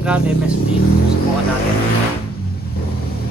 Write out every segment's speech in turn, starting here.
vertical MSD. Subukan natin.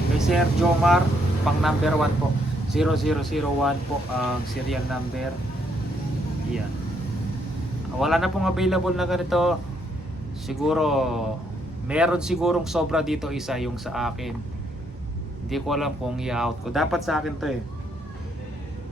Kay Sir Jomar, pang number 1 po. 0001 po ang serial number. Yan. Wala na pong available na ganito. Siguro, meron sigurong sobra dito isa yung sa akin. Hindi ko alam kung i-out ko. Dapat sa akin to eh.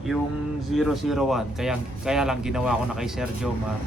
Yung 001. Kaya, kaya lang ginawa ko na kay Sir Jomar.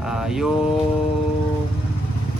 Ah, yung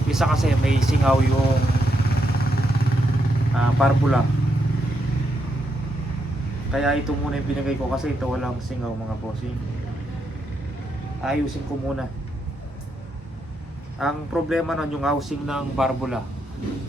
isa kasi may singaw yung ah, barbula. Kaya ito muna yung binigay ko kasi ito walang singaw mga bossing. Ayusin ko muna. Ang problema nun yung housing ng barbula.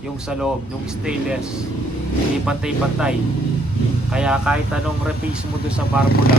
Yung sa loob, yung stainless. Hindi pantay-pantay. Kaya kahit anong replace mo doon sa barbula,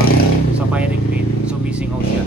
sa firing pin, sumisingaw siya.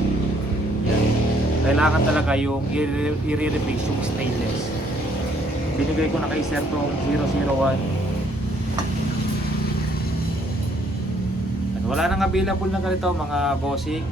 Kailangan talaga yung i-replace yung stainless. Binigay ko na kay Sir tong 001. At wala nang available na ganito mga bossing.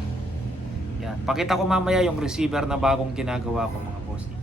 Yan. Pakita ko mamaya yung receiver na bagong ginagawa ko mga bossing.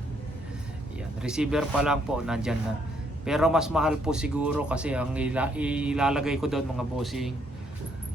Yan. Receiver pa lang po, nandyan na. Pero mas mahal po siguro kasi ang ila- ilalagay ko doon mga bossing.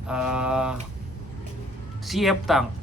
ah CF tank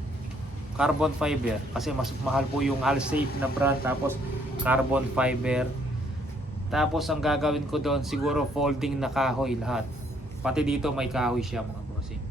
carbon fiber kasi mas mahal po yung Alsafe na brand tapos carbon fiber tapos ang gagawin ko doon siguro folding na kahoy lahat. Pati dito may kahoy siya mga bossing.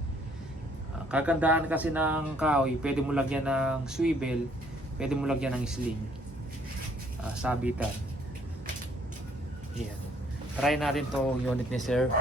Ah, kagandahan kasi ng kahoy pwede mo lagyan ng swivel pwede mo lagyan ng sling. Ah, sabitan. Yan try natin to unit ni sir.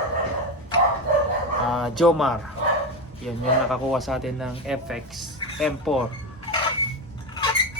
Ah, Jomar. Yan yung nakakuha sa atin ng FX M4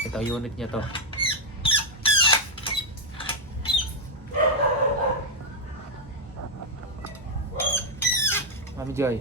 ito unit niya to Mami Joy.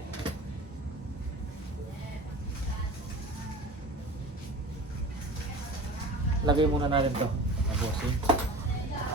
Lagay muna natin to mga bossing.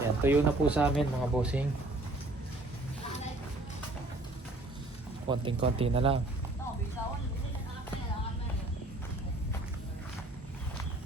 Yan tuyo na po sa amin mga bossing. Konting konti na lang.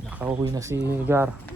Nakauwi na si Gar.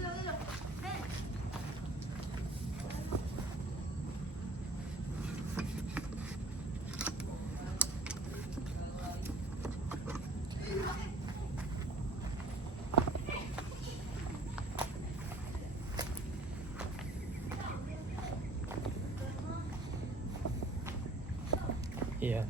Yan.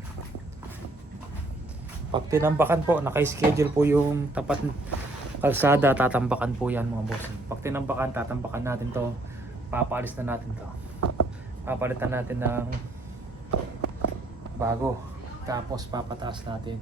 Pag tinambakan po, naka-schedule po yung tapat kalsada, tatambakan po yan mga boss. Pag tinambakan, tatambakan natin to. Papalis na natin to. Papalitan natin ng bago. Tapos papataas natin.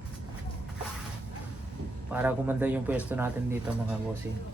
Para gumanda yung pwesto natin dito mga bossing.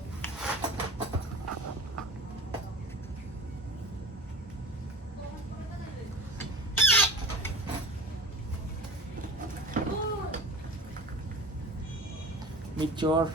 Mature.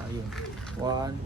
Ayun. One.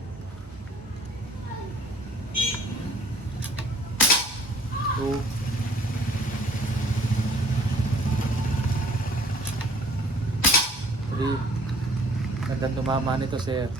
Two. Three. Gandang tumama nito, sir.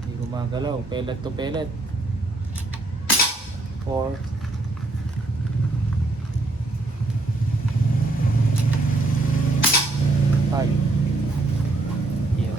Hindi gumagalaw. Pellet to pellet. Four. Five. Yun.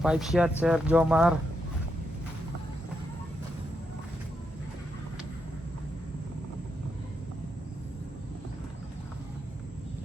Five shot, Sir Jomar.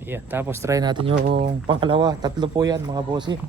Yeah, tapos try natin yung pangalawa. Tatlo po yan mga bossing.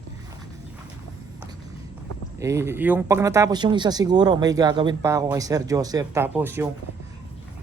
Eh, yung pag natapos yung isa siguro, may gagawin pa ako kay Sir Joseph. Tapos yung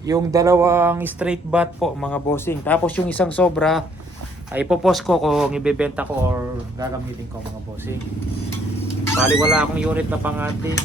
yung dalawang straight bat po mga bossing. Tapos yung isang sobra, ay ipopost ko kung ibebenta ko or gagamitin ko mga bossing. Bali wala akong unit na panganting.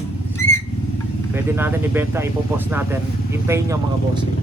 Pwede natin ibenta, ipopost natin. Hintayin nyo mga bossing.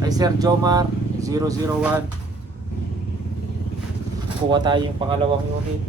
Ay Sir Jomar, 001 kuha tayo yung pangalawang unit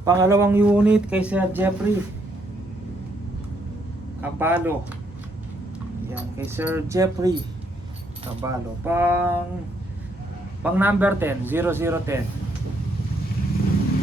Pangalawang unit kay Sir Jeffrey. Kabalo. Yan, kay Sir Jeffrey. Kabalo. Pang pang number 10, 0010.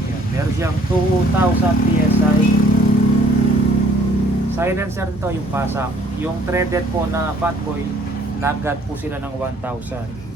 Yan, meron siyang 2000 PSI. Silencer nito yung pasak. Yung threaded po na Fatboy, lagad po sila ng 1000.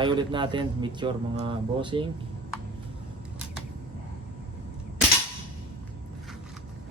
Try ulit natin, meteor mga bossing.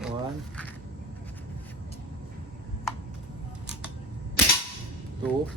One. Two.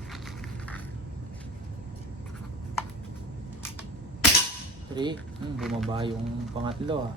Three. Hmm, bumaba yung pangatlo ah.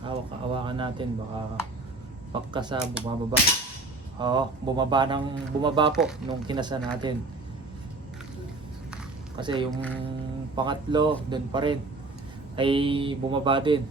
Hawak, hawakan natin baka pagkasa bumababa. Oo, bumaba ng bumaba po nung kinasa natin. Kasi yung pangatlo, doon pa rin ay bumaba din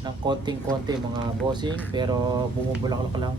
ng konting-konti mga bossing pero bumubulaklak lang.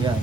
Ayan.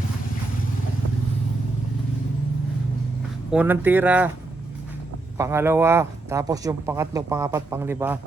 Unang tira, pangalawa, tapos yung pangatlo, pangapat, panglima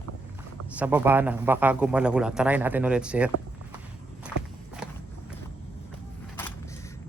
sa baba na. Baka gumalaw lang. Try natin ulit, sir.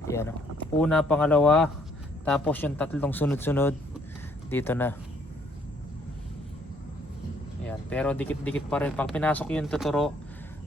Yan. oh. Una, pangalawa, tapos yung tatlong sunod-sunod dito na. Yan, pero dikit-dikit pa rin. Pag pinasok yung tuturo,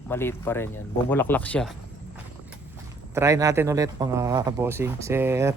maliit pa rin yan. Bumulaklak siya. Try natin ulit mga bossing. Sir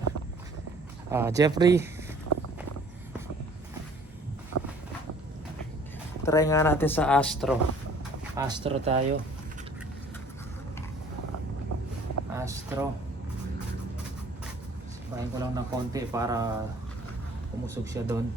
ah, Jeffrey. Try nga natin sa Astro. Astro tayo. Astro. Sabahin ko lang ng konti para umusog siya doon.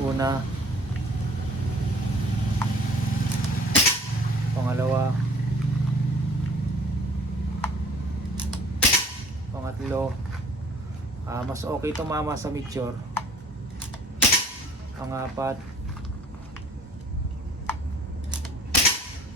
Una. Pangalawa. Pangatlo. Ah, mas okay tumama sa mixture. Pangapat.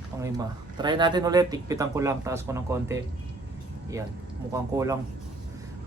Panglima. Try natin ulit. Ikpitan ko lang. Taas ko ng konti. Yan. Mukhang kulang.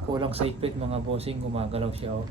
Kulang sa ikpit mga bossing. Gumagalaw siya. Oh.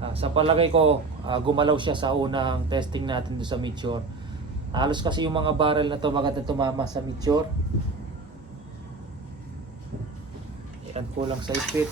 Ah, sa palagay ko, ah, gumalaw siya sa unang testing natin sa mixture. Halos kasi yung mga barrel na to maganda tumama sa mixture. Yan kulang sa ipit.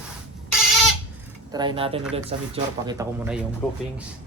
Try natin ulit sa mixture. Pakita ko muna yung groupings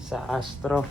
sa Astro.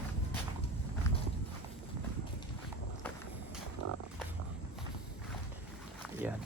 Yan.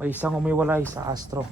May isang umiwalay sa Astro.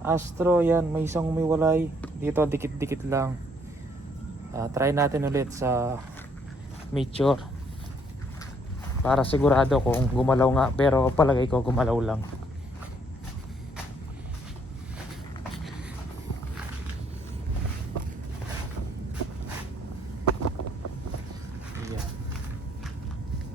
Astro yan, may isang umiwalay. Dito dikit-dikit lang. Ah, try natin ulit sa Meteor. Para sigurado kung gumalaw nga, pero palagay ko gumalaw lang.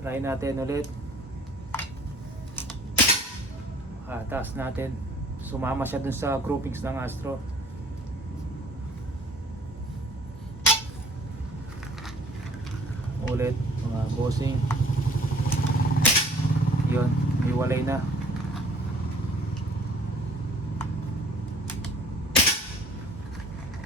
Try natin ulit. Ah, taas natin. Sumama siya dun sa groupings ng Astro. Ulit, mga bossing. Yun, may walay na.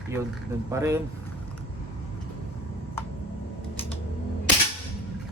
Yun, dun pa rin.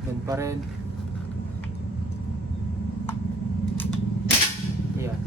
Dun pa rin. Yan.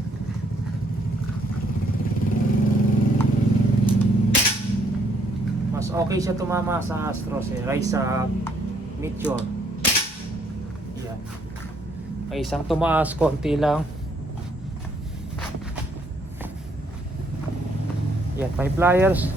Mas okay siya tumama sa Astros eh, ay sa Meteor. Yan. May isang tumaas, konti lang. Yan, may pliers.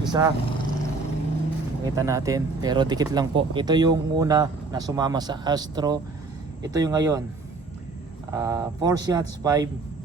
Isa. Makita natin, pero dikit lang po. Ito yung una na sumama sa Astro. Ito yung ngayon. 4 shots, 5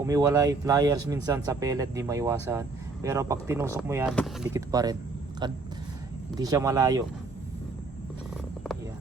umiwalay flyers minsan sa pellet di maiwasan pero pag tinusok mo yan dikit pa rin Hindi siya malayo. Yan.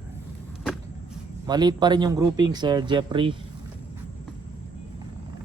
Maliit pa rin yung grouping, Sir Jeffrey.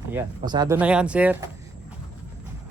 Yan. Pasado na yan, sir.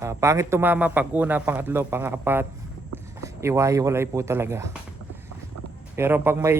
Ah, pangit tumama pag una, pangatlo, pangapat. Iwahiwalay po talaga. Pero pag may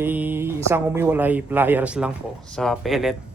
isang umiwalay, pliers lang po sa pellet.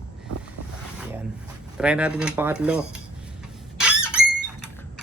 Try natin yung pangatlo.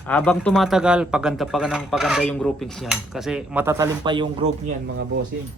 Habang tumatagal, paganda pa ng paganda yung groupings niyan. Kasi matatalim pa yung group niyan, mga bossing.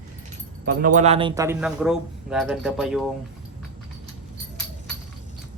Pag nawala na yung talim ng group, gaganda pa yung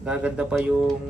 gaganda pa yung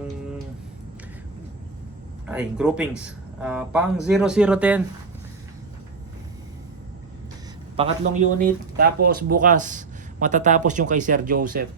ay groupings. Ah, pang 0010 pangatlong unit tapos bukas matatapos yung kay Sir Joseph.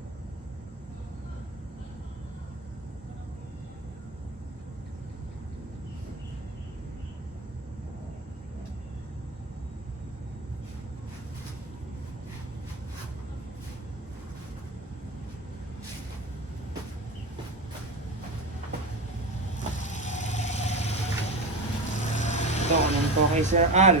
Ito, anong to kay Sir Al?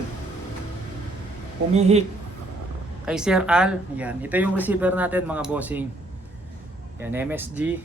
Pumihik. Kay Sir Al, yan. Ito yung receiver natin mga bossing. Yan, MSG.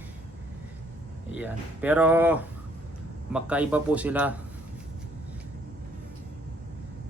Yan. Pero, magkaiba po sila.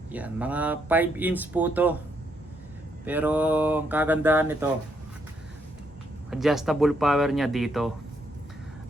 Yan, mga 5 inch po to. Pero, ang kagandahan nito, adjustable power niya dito.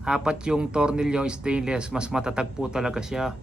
Apat yung tornilyo stainless, mas matatag po talaga siya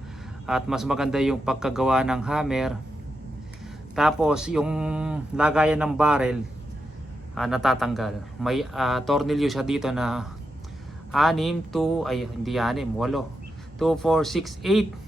at mas maganda yung pagkagawa ng hammer. Tapos yung lagayan ng barrel ah, natatanggal. May ah, tornilyo siya dito na 6 to ay hindi 6 8 2 4 6 8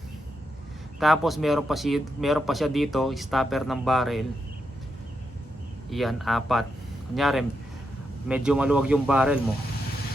tapos meron pa siya meron pa siya dito stopper ng barrel. Yan apat. Kunyari medyo maluwag yung barrel mo.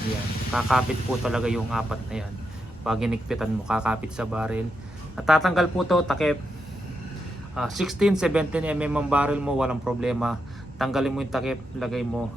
Yan kakapit po talaga yung apat na yan. Pag inigpitan mo kakapit sa barrel at tatanggal po to takip. Ah, 16, 17 mm ang barrel mo walang problema. Tanggalin mo yung takip lagay mo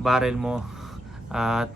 barrel mo. At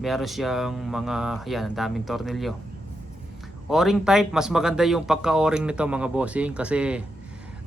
meron siyang mga yan ang daming tornilyo. O-ring type mas maganda yung pagka o-ring nito mga bossing kasi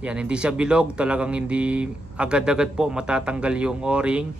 yan hindi siya bilog talagang hindi agad-agad po matatanggal yung o-ring.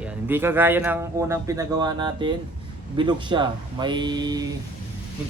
Yan hindi kagaya ng unang pinagawa natin bilog siya. May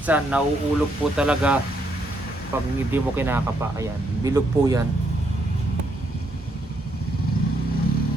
minsan nauulog po talaga pag hindi mo kinakapa. Ayan bilog po yan.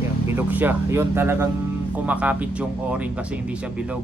Yan bilog siya. Yun talagang kumakapit yung o-ring kasi hindi siya bilog.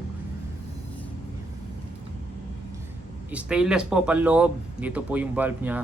Stainless po panloob. Dito po yung valve nya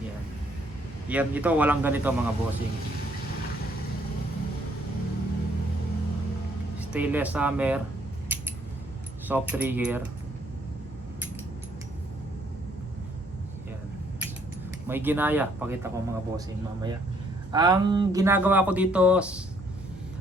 yan yan ito walang ganito mga bossing. Stainless hammer. Soft trigger Yan. May ginaya. Pakita ko mga bossing mamaya. Ang ginagawa ko dito,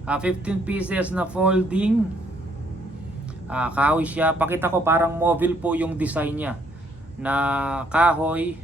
ah, 15 pieces na folding. Ah, kahoy siya. Pakita ko parang mobile po yung design niya. Na kahoy.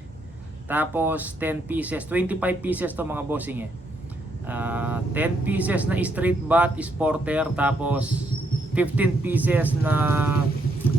Tapos 10 pieces. 25 pieces to mga bossing eh. Ah, 10 pieces na straight bat sporter. Tapos 15 pieces na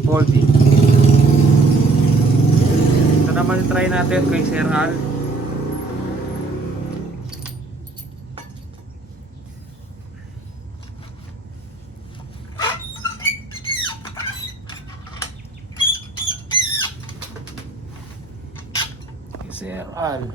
folding. Ito naman try natin kay Sir Al. Kay Sir Al.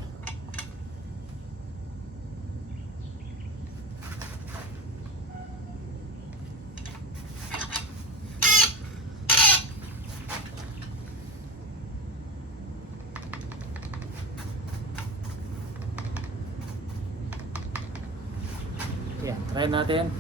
Yan, try natin.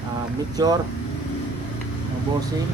Ah, mixture. Ang bossing.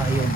Ayun.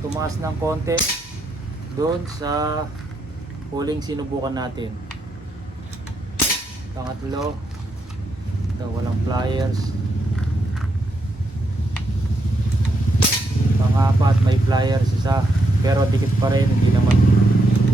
Tumaas ng konti doon sa huling sinubukan natin. Pangatlo. Ito, walang pliers. Pangapat, may pliers isa. Pero dikit pa rin, hindi naman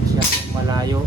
siya malayo.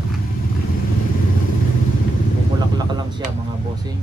Bumulaklak lang siya mga bossing.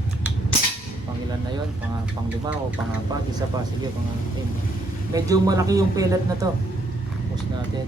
Pang ilan na yon pang, pang lima o pang apat, isa pa, sige, pang anim. Medyo malaki yung pellet na to. Tapos natin.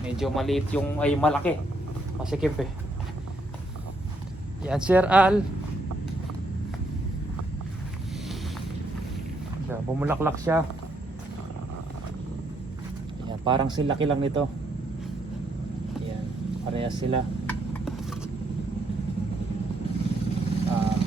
Medyo maliit yung, ay malaki. Masikip eh. Yan, Sir Al. Siya, bumulaklak siya. Yan, parang silaki lang nito. Yan, parehas sila. Ah,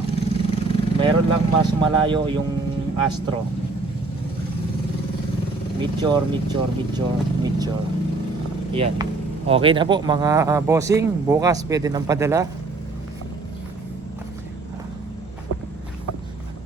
meron lang mas malayo yung Astro. Meteor, Meteor, Meteor, Meteor. Yan. Okay na po mga ah, bossing. Bukas pwede nang padala.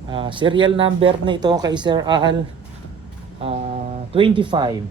Ah, serial number na ito kay Sir Al ah, 25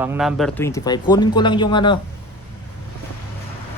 pang number 25 kunin ko lang yung ano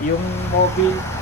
yung mobile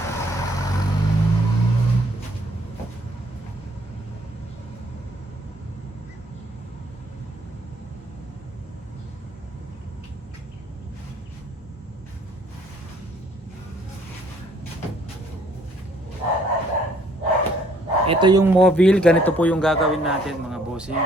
Ito yung mobile, ganito po yung gagawin natin mga bossing.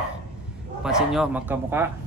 Pansin nyo, magkamuka.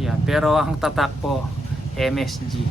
Yan, pero ang tatak po, MSG.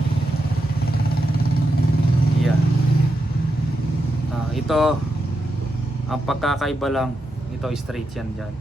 Yan. Ah, ito, ang pagkakaiba lang, ito straight yan dyan.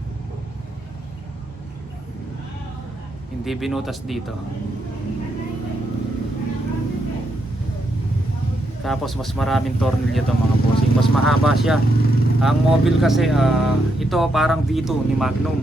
Hindi binutas dito. Tapos mas maraming tornilyo to mga bossing. Mas mahaba siya. Ang mobile kasi ah, ito parang V2 ni Magnum.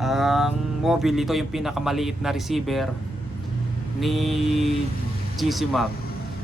Ang mobile ito yung pinakamaliit na receiver ni GC Mag.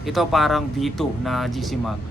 Ito parang V2 na GC Mag.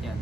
Yan.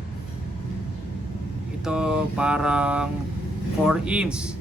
Ito parang 4 inch.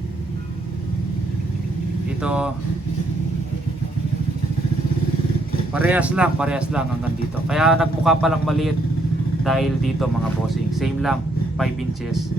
Ito Parehas lang, parehas lang hanggang dito. Kaya nagmukha pa lang maliit dahil dito mga bossing. Same lang, 5 inches.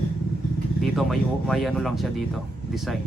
Dito may may ano lang siya dito, design.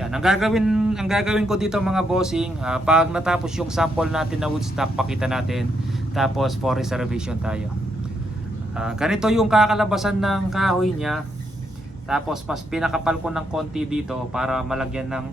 Yan, ang gagawin ang gagawin ko dito mga bossing, ah, pag natapos yung sample natin na woodstock, pakita natin. Tapos for reservation tayo. Ah, ganito yung kakalabasan ng kahoy niya. Tapos pas pinakapal ko ng konti dito para malagyan ng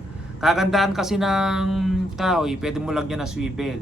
Kagandaan kasi ng kahoy, pwede mo lagyan ng swivel.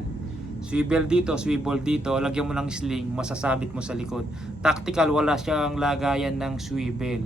Swivel dito, swivel dito, lagyan mo ng sling, masasabit mo sa likod. Tactical, wala siyang lagayan ng swivel.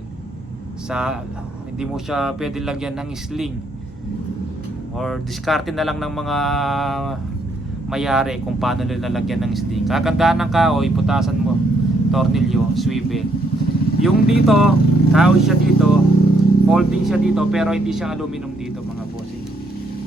Sa, hindi mo siya pwede lagyan ng sling. Or diskarte na lang ng mga mayari kung paano nila lagyan ng sling. Kagandaan ng kahoy, putasan mo, tornilyo, swivel. Yung dito, kahoy siya dito, folding siya dito, pero hindi siya aluminum dito mga.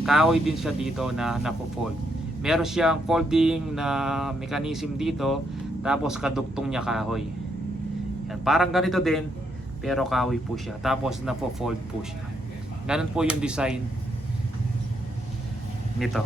Kahoy din siya dito na napo-fold. Meron siyang folding na mechanism dito, tapos kaduktong niya kahoy. Yan, parang ganito din, pero kahoy po siya. Tapos napo-fold po siya. Ganun po yung design nito.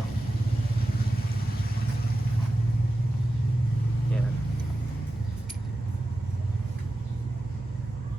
Yan.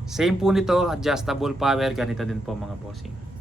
Same po nito, adjustable power, ganito din po mga bossing.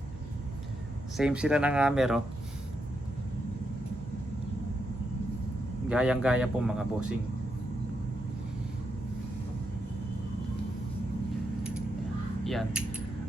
Same sila ng hammer oh. Gayang-gaya po mga bossing. Yan.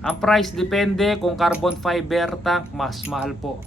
Ang price depende kung carbon fiber tank, mas mahal po.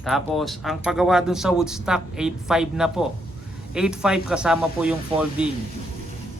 Tapos, ang paggawa dun sa woodstock, 8.5 na po. 8.5 kasama po yung folding.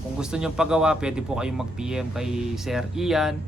Kung gusto nyo pagawa, pwede po kayong mag-PM kay Sir Ian.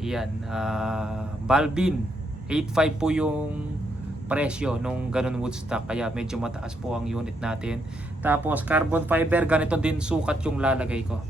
Iyan, ah, Balbin. 8.5 po yung presyo nung ganun woodstock. Kaya medyo mataas po ang unit natin. Tapos, carbon fiber, ganito din sukat yung lalagay ko.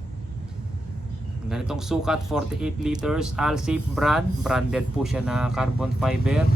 Ganitong sukat, 48 liters, Alsafe brand. Branded po siya na carbon fiber.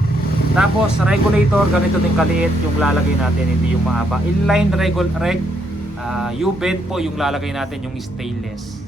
Tapos, regulator, ganito din kaliit yung lalagay natin, hindi yung mahaba. Inline regul reg, uh, U-bend po yung lalagay natin, yung stainless.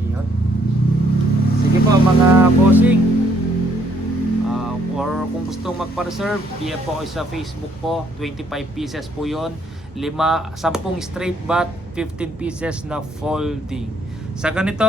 Iyon. Sige po mga bossing. Ah, or kung gustong magpa-reserve, PM po kayo sa Facebook po. 25 pieces po yon. 5, 10 straight bat, 15 pieces na folding. Sa ganito,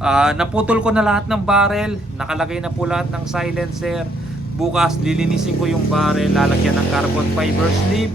ah, naputol ko na lahat ng barrel. Nakalagay na po lahat ng silencer. Bukas lilinisin ko yung barrel, lalagyan ng carbon fiber sleeve.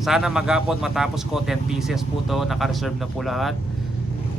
Sana magapon matapos ko 10 pieces po to, naka-reserve na po lahat.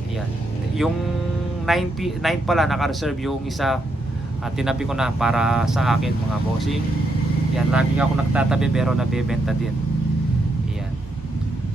Yan. Yung 9, pi- 9 pala naka-reserve yung isa at tinabi ko na para sa akin mga bossing. Yan, lagi ako nagtatabi pero nabebenta din. Yan.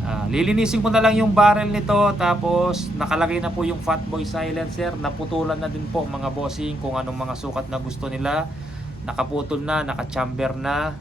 Ah, lilinisin ko na lang yung barrel nito tapos nakalagay na po yung Fatboy silencer. Naputulan na din po mga bossing kung anong mga sukat na gusto nila. Nakaputol na, naka-chamber na.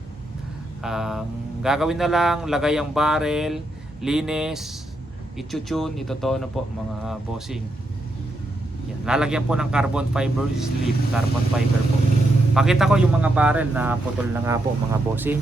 Ang gagawin na lang, lagay ang barrel, linis, itutune, itotono po mga bossing. Yan. Lalagyan po ng carbon fiber sleeve, carbon fiber po. Pakita ko yung mga barrel na putol na nga po mga bossing.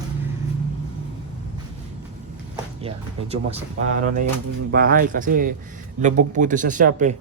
Yan, medyo mas paano na yung bahay kasi lubog po ito sa shop eh.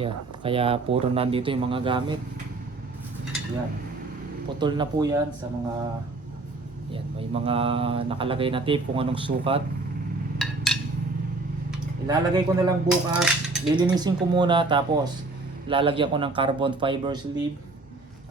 Yan, kaya puro nandito yung mga gamit. Yan. Putol na po yan sa mga yan, may mga nakalagay na tape kung anong sukat. Ilalagay ko na lang bukas. Lilinisin ko muna tapos lalagyan ko ng carbon fiber sleeve.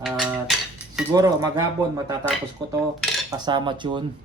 At siguro maghapon matatapos ko to kasama tune.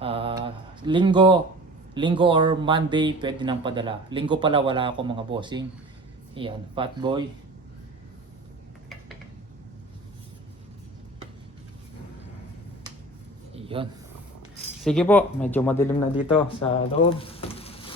Ah, linggo, linggo or Monday pwede nang padala. Linggo pala wala ako mga bossing. Yan, fat boy. Iyon. Sige po, medyo madilim na dito sa loob.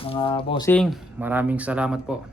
Mga bossing, maraming salamat po.